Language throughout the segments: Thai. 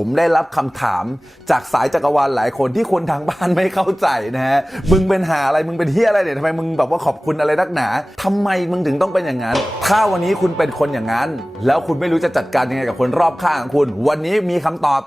ผมได้รับคำถามจากสายจักรวาลหลายคนที่คนทางบ้านไม่เข้าใจนะฮะ มึงเป็นหาอะไร มึงเป็นเฮียอะไรเนี่ยทำไมมึงแบบว่าขอบคุณอะไรนักหนาทำไมมึงถึงต้องเป็นอย่างนั้น ถ้าวันนี้คุณเป็นคนอย่างนั้น แล้วคุณไม่รู้จะจัดการยังไงกับคนรอบข้างของคุณ วันนี้มีคำตอบ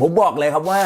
ผมบอกเลยครับว่า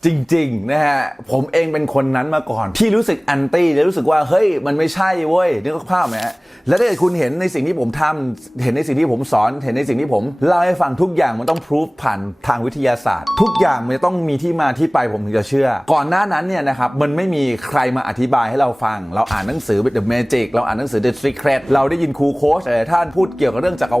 จริงๆนะฮะผมเองเป็นคนนั้นมาก่อน ที่รู้สึกแอนตี้และรู้สึกว่าเฮ้ยมันไม่ใช่เว้ยนึกภาพไหมฮะแล้วถ้าเกิดคุณเห็นในสิ่งที่ผมทำเห็นในสิ่งที่ผมสอน เห็นในสิ่งที่ผมเล่าให้ฟังทุกอย่างมันต้องพิสูจผ่านทางวิทยาศาสตร์ ทุกอย่างมันจะต้องมีที่มาที่ไปผมถึงจะเชื่อ ก่อนหน้านั้นเนี่ยนะครับมันไม่มีใครมาอธิบายให้เราฟัง เราอ่านหนังสือ The Magic เราอ่านหนังสือ The Secret เราได้ยินครูโค้ชหลายท่านพูดเกี่ยวกับเรื่องจักร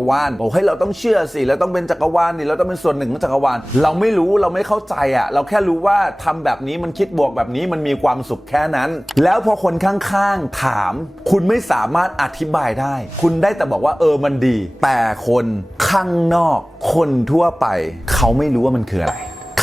วาลบอกให้ยเราต้องเชื่อสิเราต้องเป็นจักรวาลนี่เราต้องเป็นส่วนหนึ่งของจักรวาลเราไม่รู้เราไม่เข้าใจอะเราแค่รู้ว่าาทำแบบนี้มันคิดบวกแบบนี้มันมีความสุขแค่นั้น แล้วพอคนข้างๆถาม คุณไม่สามารถอธิบายได้ คุณได้แต่บอกว่าเออมันดี แต่คนข้างนอก คนทั่วไป เขาไม่รู้ว่ามันคืออะไร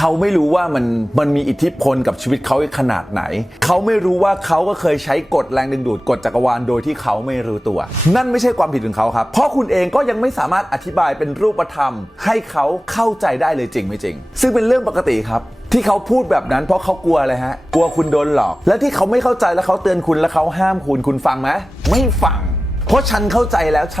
เขาไม่รู้ว่ามันมันมีอิทธิพลกับชีวิตเขาขนาดไหน เขาไม่รู้ว่าเขาก็เคยใช้กฎแรงดึงดูดกฎจักรวาลโดยที่เขาไม่รู้ตัว นั่นไม่ใช่ความผิดของเขาครับ เพราะคุณเองก็ยังไม่สามารถอธิบายเป็นรูปธรรม ให้เขาเข้าใจได้เลยจริงไม่จริง ซึ่งเป็นเรื่องปกติครับ ที่เขาพูดแบบนั้นเพราะเขากลัวอะไรฮะ กลัวคุณโดนหลอก และที่เขาไม่เข้าใจแล้วเขาเตือนคุณแล้วเขาห้ามคุณคุณฟังไหมไม่ฟัง เพราะฉันเข้าใจแล้วฉั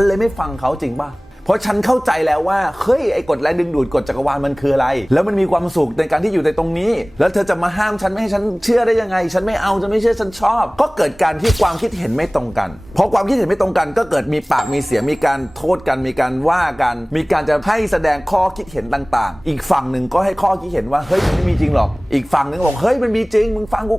นเลยไม่ฟังเขาจริงป่ะ เพราะฉันเข้าใจแล้วว่าเฮ้ยไอ้กฎแรงดึงดูดกฎจักรวาลมันคืออะไร แล้วมันมีความสุขในการที่อยู่ในตรงนี้ แล้วเธอจะมาห้ามฉันไม่ให้ฉันเชื่อได้ยังไง ฉันไม่เอาฉันไม่เชื่อฉันชอบ ก็เกิดการที่ความคิดเห็นไม่ตรงกันพอความคิดเห็นไม่ตรงกันก็เกิดมีปากมีเสียงมีการโทษกันมีการว่ากัน มีการจะให้แสดงข้อคิดเห็นต่าง ๆ อีกฝั่งหนึ่งก็ให้ข้อคิดเห็นว่าเฮ้ยมันไม่มีจริงหรอก อีกฝั่งหนึ่งบอกเฮ้ยมันมีจริงมึงฟังกู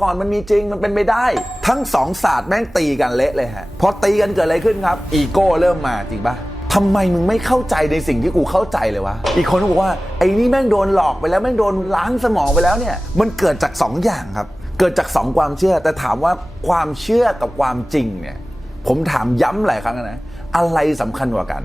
ก่อนมันมีจริงมันเป็นไปได้ ทั้งสองศาสตร์แม่งตีกันเละเลยฮะพอตีกันเกิดอะไรขึ้นครับ อีโก้เริ่มมาจริงปะำไมมึงไม่เข้าใจในสิ่งที่กูเข้าใจเลยวะ อีกคนก็บอกว่าไอ้นี่แม่งโดนหลอกไปแล้วแม่งโดนล้างสมองไปแล้วเนี่ย มันเกิดจาก2ออย่างครับ เกิดจาก 2 ความเชื่อ แต่ถามว่าความเชื่อกับความจริงเนี่ย ผมถามย้ำหลายครั้งนะ อะไรสำคัญกว่ากัน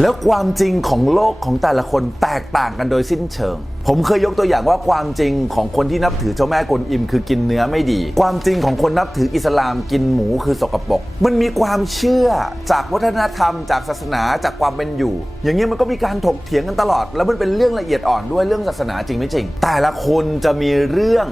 แล้วความจริงของโลกของแต่ละคนแตกต่างกันโดยสิ้นเชิง ผมเคยยกตัวอย่างว่าความจริงของคนที่นับถือเจ้าแม่กวนอิมคือกินเนื้อไม่ดี ความจริงของคนนับถืออิสลามกินหมูคือสกปรกมันมีความเชื่อจากวัฒนธรรม จากศาสนาจากความเป็นอยู่ อย่างนี้ยมันก็มีการถกเถียงกันตลอด แล้วมันเป็นเรื่องละเอียดอ่อนด้วยเรื่องศาสนาจริงไม่จริง แต่ละคนจะมีเรื่อง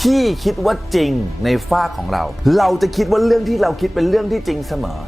ที่คิดว่าจริงในฝ้าของเรา เราจะคิดว่าเรื่องที่เราคิดเป็นเรื่องที่จริงเสมอ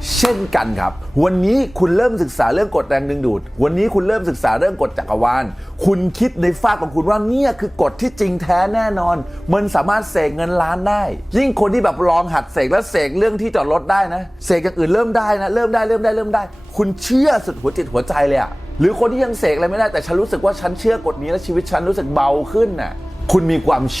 เช่นกันครับ วันนี้คุณเริ่มศึกษาเรื่องกฎแรงดึงดูด วันนี้คุณเริ่มศึกษาเรื่องกฎจักรวาล คุณคิดในฝ้ากของคุณว่าเนี่ยคือกฎที่จริงแท้แน่นอน มันสามารถเสกเงินล้านได้ ยิ่งคนที่แบบลองหัดเสกแล้วเสกเรื่องที่จอดรถได้นะ เสกอย่างอื่นเริ่มได้นะ เริ่มได้เริ่มได้เริ่มได้ คุณเชื่อสุดหัวจิตหัวใจเลยอะหรือคนที่ยังเสกอะไรไม่ได้แต่ฉันรู้สึกว่าฉันเชื่อกฎนี้แล้วชีวิตฉันรู้สึกเบาขึ้นน่ะ คุณมีความเ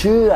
ชื่อ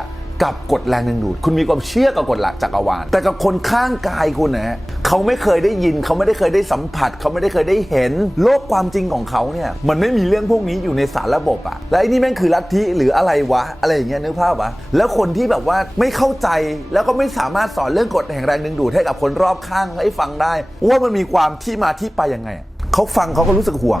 กับกฎแรงดึงดูด คุณมีความเชื่อกับกฎหลักจักรวาล แต่กับคนข้างกายคุณนะฮะเขาไม่เคยได้ยินเขาไม่ได้เคยได้สัมผัส เขาไม่ได้เคยได้เห็น โลกความจริงของเขาเนี่ยมันไม่มีเรื่องพวกนี้อยู่ในสารระบบอะและไอ้นี่แม่งคือลัทธิหรืออะไรวะ อะไรอย่างเงี้ยนึกภาพวะแล้วคนที่แบบว่าไม่เข้าใจแล้วก็ไม่สามารถสอนเรื่องกฎแห่งแรงดึงดูดให้กับคนรอบข้างให้ฟังได้ ว่ามันมีความที่มาที่ไปยังไงเขาฟังเขาก็รู้สึกห่วง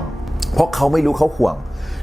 เพราะเขาไม่รู้เขาห่วง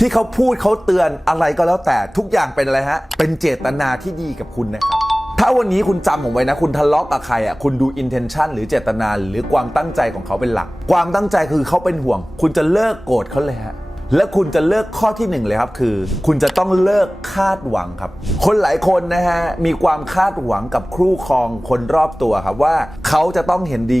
ที่เขาพูดเขาเตือนอะไรก็แล้วแต่ทุกอย่างเป็นอะไรฮะ เป็นเจตนาที่ดีกับคุณนะครับ ถ้าวันนี้คุณจำผมไว้นะ คุณทะเลาะกับใครอะคุณดู intention หรือเจตนาหรือความตั้งใจของเขาเป็นหลัก ความตั้งใจคือเขาเป็นห่วง คุณจะเลิกโกรธเขาเลยฮะ และคุณจะเลิกข้อที่หนึ่งเลยครับคือ คุณจะต้องเลิกคาดหวังครับ คนหลายคนนะฮะมีความคาดหวังกับครู่ครองคนรอบตัวครับว่าเขาจะต้องเห็นดี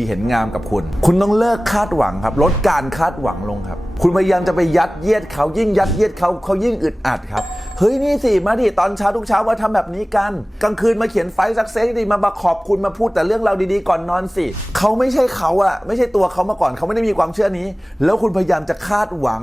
เห็นงามกับคุณ คุณต้องเลิกคาดหวังครับ ลดการคาดหวังลงครับ คุณพยายามจะไปยัดเยียดเขายิ่งยัดเยียดเขาเขายิ่งอึดอัดครับเฮ้ยนี่สิมาดิตอนเช้าทุกเช้ามาทำแบบนี้กัน กลางคืนมาเขียนไฟสักเซสดีมามาขอบคุณมาพูดแต่เรื่องเราดีๆก่อนนอนสิเขาไม่ใช่เขาอะไม่ใช่ตัวเขามาก่อนเขาไม่ได้มีความเชื่อนี้ แล้วคุณพยายามจะคาดหวัง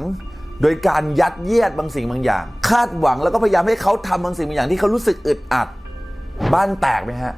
โดยการยัดเยียดบางสิ่งบางอย่าง คาดหวังแล้วก็พยายามให้เขาทำบางสิ่งบางอย่างที่เขารู้สึกอึดอัด บ้านแตกไหมฮะ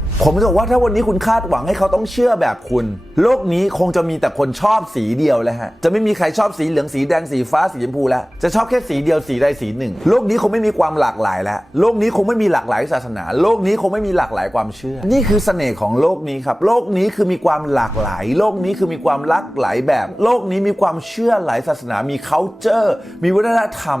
ผมจะบอกว่าถ้าวันนี้คุณคาดหวังให้เขาต้องเชื่อแบบคุณ โลกนี้คงจะมีแต่คนชอบสีเดียวแล้วฮะ จะไม่มีใครชอบสีเหลืองสีแดงสีฟ้าสีชมพูแล้ว จะชอบแค่สีเดียวสีใดสีหนึ่ง โลกนี้คงไม่มีความหลากหลายแล้ว โลกนี้คงไม่มีหลากหลายศาสนา โลกนี้คงไม่มีหลากหลายความเชื่อ นี่คือเสน่ห์ของโลกนี้ครับ โลกนี้คือมีความหลากหลาย โลกนี้คือมีความหลากหลายแบบ โลกนี้มีความเชื่อหลายศาสนา มี culture มีวัฒนธรรม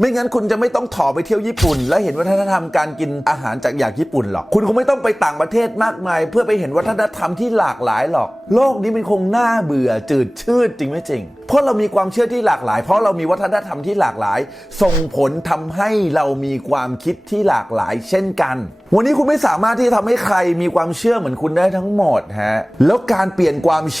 ไม่งั้นคุณจะไม่ต้องถอไปเที่ยวญี่ปุ่น และเห็นวัฒนธรรมการกินอาหารจากอย่างญี่ปุ่นหรอก คุณคงไม่ต้องไปต่างประเทศมากมาย เพื่อไปเห็นวัฒนธรรมที่หลากหลายหรอก โลกนี้มันคงน่าเบื่อจืดชืดจริงไม่จริง เพราะเรามีความเชื่อที่หลากหลาย เพราะเรามีวัฒนธรรมที่หลากหลาย ส่งผลทำให้เรามีความคิดที่หลากหลาย เช่นกัน วันนี้คุณไม่สามารถที่จะทำให้ใครมีความเชื่อเหมือนคุณได้ทั้งหมดฮะแล้วการเปลี่ยนความเ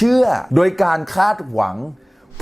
ชื่อ โดยการคาดหวัง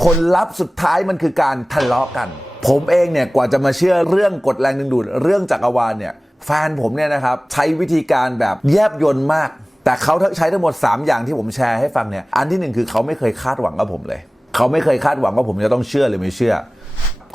ผลลัพธ์สุดท้ายมันคือการทะเลาะกัน ผมเองเนี่ยกว่าจะมาเชื่อเรื่องกฎแรงดึงดูดเรื่องจักรวาลเนี่ย แฟนผมเนี่ยนะครับใช้วิธีการแบบแยบยนต์มาก แต่เขาใช้ทั้งหมด 3 อย่างที่ผมแชร์ให้ฟังเนี่ยอันที่หนึ่งคือเขาไม่เคยคาดหวังกับผมเลย เขาไม่เคยคาดหวังว่าผมจะต้องเชื่อหรือไม่เชื่อ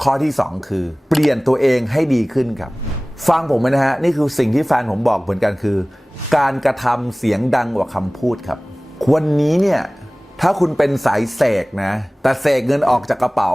ข้อที่ 2 คือ เปลี่ยนตัวเองให้ดีขึ้นครับฟังผมไว้นะฮะนี่คือสิ่งที่แฟนผมบอกเหมือนกันคือ การกระทำเสียงดังกว่าคำพูดครับ วันนี้เนี่ย ถ้าคุณเป็นสายเสกนะ แต่เสกเงินออกจากกระเป๋า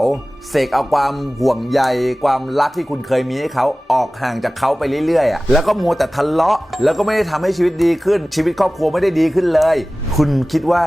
เสกเอาความห่วงใย ความรักที่คุณเคยมีให้เขาออกห่างจากเขาไปเรื่อยๆอะแล้วก็มัวแต่ทะเลาะ แล้วก็ไม่ได้ทำให้ชีวิตดีขึ้น ชีวิตครอบครัวไม่ได้ดีขึ้นเลย คุณคิดว่า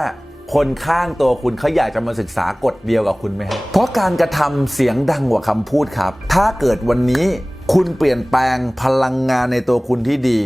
คนข้างตัวคุณเขาอยากจะมาศึกษากฎเดียวกับคุณไหมเพราะการกระทำเสียงดังกว่าคำพูดครับ ถ้าเกิดวันนี้คุณเปลี่ยนแปลงพลังงานในตัวคุณที่ดี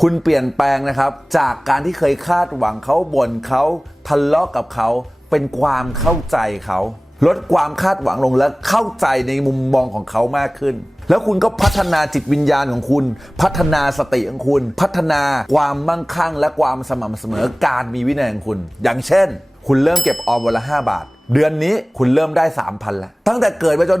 คุณเปลี่ยนแปลงนะครับ จากการที่เคยคาดหวังเขาบ่นเขาทะเลาะกับเขา เป็นความเข้าใจเขาลดความคาดหวังลงและเข้าใจในมุมมองของเขามากขึ้น แล้วคุณก็พัฒนาจิตวิญญาณของคุณ พัฒนาสติของคุณ พัฒนาความมั่งคั่ง และความสม่ำเสมอการมีวินัยของคุณ อย่างเช่น คุณเริ่มเก็บออมวันละ 5 บาท เดือนนี้คุณเริ่มได้ 3,000แล้วตั้งแต่เกิดมาจน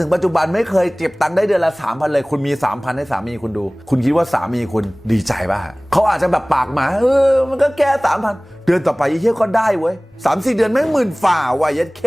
ถึงปัจจุบันไม่เคยเก็บตังค์ได้เดือนละ 3,000 เลย คุณมี 3,000 ให้สามีคุณดู คุณคิดว่าสามีคุณดีใจป่ะเขาอาจจะแบบปากหมาเออมันก็แค่3,000 เดือนต่อไปยี่เที่ยก็ได้เว้ยสามสี่เดือนไม่งหมื่นฝ่าว่ะยัดเค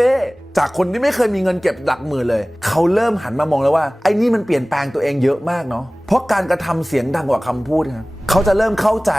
จากคนที่ไม่เคยมีเงินเก็บหลักหมื่นเลย เขาเริ่มหันมามองแล้วว่าไอ้นี่มันเปลี่ยนแปลงตัวเองเยอะมากเนาะเพราะการกระทำเสียงดังกว่าคำพูดครับ เขาจะเริ่มเข้าใจ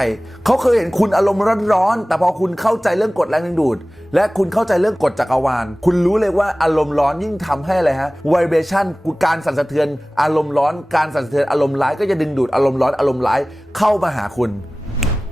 เขาเคยเห็นคุณอารมณ์ร้อนๆ แต่พอคุณเข้าใจเรื่องกฎแรงดึงดูด และคุณเข้าใจเรื่องกฎจักรวาล คุณรู้เลยว่าอารมณ์ร้อนยิ่งทำให้อะไรฮะ vibration การสั่นสะเทือนอารมณ์ร้อน การสั่นสะเทือนอารมณ์ร้ายก็จะดึงดูดอารมณ์ร้อนอารมณ์ร้ายเข้ามาหาคุณ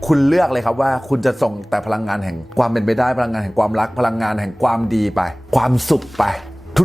คุณเลือกเลยครับว่าคุณจะส่งแต่พลังงานแห่งความเป็นไปได้พลังงานแห่งความรักพลังงานแห่งความดีไป ความสุขไป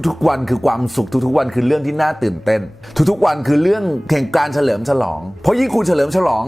ทุกๆ วันคือความสุขทุกๆ วันคือเรื่องที่น่าตื่นเต้น ทุกๆ วันคือเรื่องแห่งการเฉลิมฉลอง เพราะยิ่งคุณเฉลิมฉลอง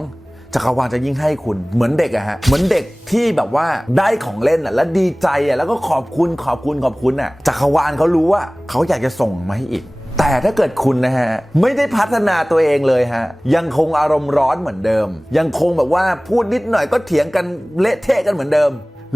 จักรวาลจะยิ่งให้คุณเหมือนเด็กอะฮะเหมือนเด็กที่แบบว่าได้ของเล่นอะแล้วดีใจอะแล้วก็ขอบคุณขอบคุณขอบคุณอะจักรวาลเขารู้ว่าเขาอยากจะส่งมาให้อีกแต่ถ้าเกิดคุณนะฮะ ไม่ได้พัฒนาตัวเองเลยฮะ ยังคงอารมณ์ร้อนเหมือนเดิม ยังคงแบบว่าพูดนิดหน่อยก็เถียงกันเละเทะกันเหมือนเดิม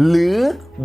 หรือ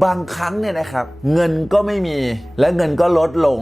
บางครั้งเนี่ยนะครับ เงินก็ไม่มีและเงินก็ลดลง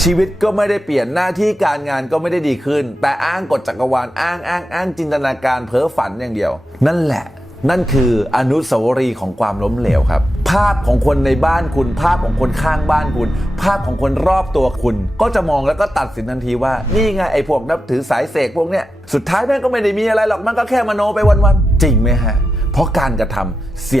ชีวิตก็ไม่ได้เปลี่ยนหน้าที่การงานก็ไม่ได้ดีขึ้น แต่อ้างกฎจักรวาลอ้างอ้างอ้างจินตนาการเพ้อฝันอย่างเดียว นั่นแหละนั่นคืออนุสาวรีย์ของความล้มเหลวครับ ภาพของคนในบ้านคุณ ภาพของคนข้างบ้านคุณ ภาพของคนรอบตัวคุณ ก็จะมองแล้วก็ตัดสินทันทีว่า นี่ไงไอ้พวกนับถือสายเสกพวกเนี้ย สุดท้ายแม่งก็ไม่ได้มีอะไรหรอก มันก็แค่มโนไปวันๆ จริงไหมฮะ ราะการกระทำเสี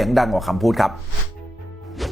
ยงดังกว่าคำพูดครับ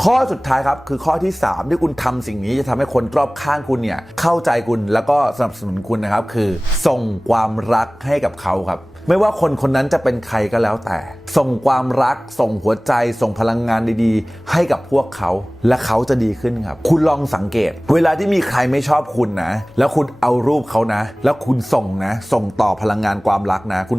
ข้อสุดท้ายครับคือข้อที่ 3 ที่คุณทำสิ่งนี้จะทำให้คนรอบข้างคุณเนี่ยเข้าใจคุณแล้วก็สนับสนุนคุณนะครับ คือส่งความรักให้กับเขาครับ ไม่ว่าคนคนนั้นจะเป็นใครก็แล้วแต่ ส่งความรัก ส่งหัวใจ ส่งพลังงานดีๆ ให้กับพวกเขา และเขาจะดีขึ้นครับ คุณลองสังเกต เวลาที่มีใครไม่ชอบคุณนะ แล้วคุณเอารูปเขานะ แล้วคุณส่งนะ ส่งต่อพลังงานความรักนะ คุณ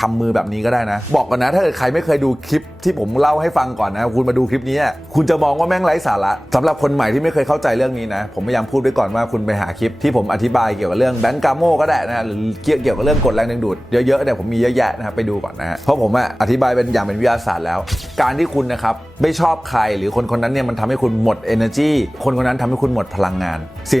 ทำมือแบบนี้ก็ได้นะ บอกก่อนนะ ถ้าเกิดใครไม่เคยดูคลิปที่ผมเล่าให้ฟังก่อนนะ คุณมาดูคลิปนี้ คุณจะมองว่าแม่งไร้สาระสำหรับคนใหม่ที่ไม่เคยเข้าใจเรื่องนี้นะ ผมพยายามพูดไว้ก่อนว่าคุณไปหาคลิปที่ผมอธิบายเกี่ยวกับเรื่องแบงก์กาโมก็ได้นะหรือเกี่ยวเกี่ยวกับเรื่องกฎแรงดึงดูดเยอะๆเนี่ยผมมีเยอะแยะนะครับไปดูก่อนนะฮะเพราะผมอะอธิบายเป็นอย่างเป็นวิทยาศาสตร์แล้ว การที่คุณนะครับไม่ชอบใครหรือคนคนนั้นเนี่ยมันทำให้คุณหมด energy คนคนนั้นทำให้คุณหมดพลังงาน สิ่ง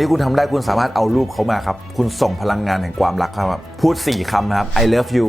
ที่คุณทำได้คุณสามารถเอารูปเขามาครับคุณส่งพลังงานแห่งความรักครับพูด 4คำนะครับ I love you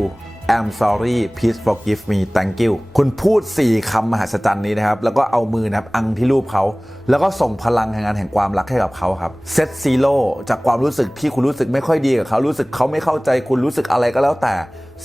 I'm sorry please forgive me thank you คุณพูด 4คำมหัศจรรย์นี้นะครับ แล้วก็เอามือนะครับ อังที่รูปเขา แล้วก็ส่งพลังแห่งงานแห่งความรักให้กับเขาครับเซตซีโร่จากความรู้สึกที่คุณรู้สึกไม่ค่อยดีกับเขารู้สึกเขาไม่เข้าใจคุณรู้สึกอะไรก็แล้วแต่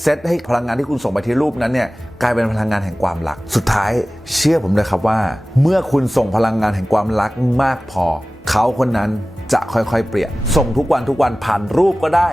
เซตให้พลังงานที่คุณส่งไปที่รูปนั้นเนี่ยกลายเป็นพลังงานแห่งความรัก สุดท้ายเชื่อผมเลยครับว่า เมื่อคุณส่งพลังงานแห่งความรักมากพอ เขาคนนั้นจะค่อยๆ เปลี่ยน ส่งทุกวันทุกวันผ่านรูปก็ได้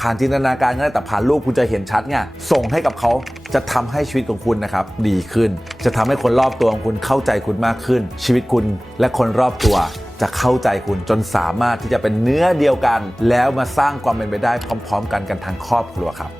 ผ่านจินตนาการก็ได้แต่ผ่านรูปคุณจะเห็นชัดไงส่งให้กับเขาจะทำให้ชีวิตของคุณนะครับดีขึ้น จะทำให้คนรอบตัวของคุณเข้าใจคุณมากขึ้น ชีวิตคุณและคนรอบตัวจะเข้าใจคุณจนสามารถที่จะเป็นเนื้อเดียวกัน แล้วมาสร้างความเป็นไปได้พร้อม ๆ กันกันทางครอบครัวครับ